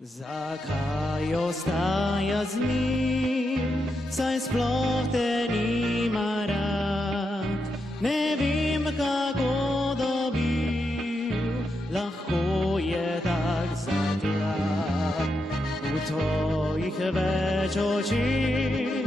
Zakaj ostaja z njim, saj sploh te nima rad? Ne vem, kako dobil, lahko je tak zaklad. V tvojih več oči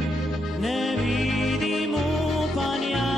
ne vidim upanja,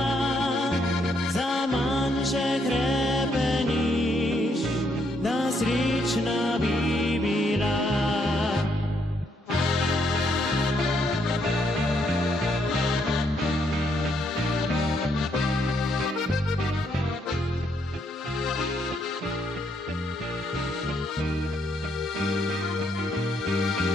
za manjše krepeniš, da srečna bi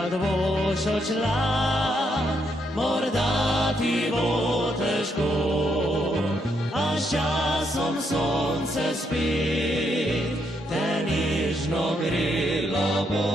enkrat boš odšla, morda ti bo težko, a s časom sonce spet te nežno grelo bo.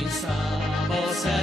In s tabo se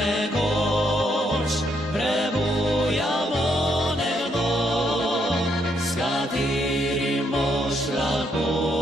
nekoč prebujamo nekdo, s katerim boš lahko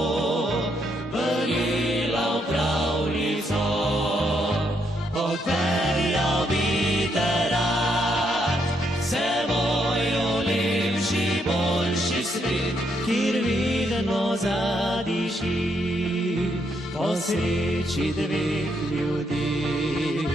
svet, kjer vedno zadiši po sreči dveh ljudi.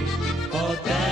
Odpeljal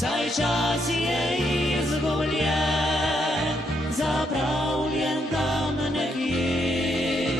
saj čas je izgubljen, zapravljen tam nekje,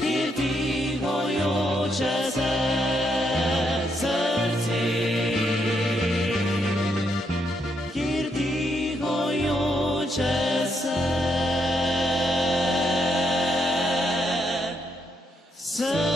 kjer ti gojoče se srce. Kjer ti gojoče se srce.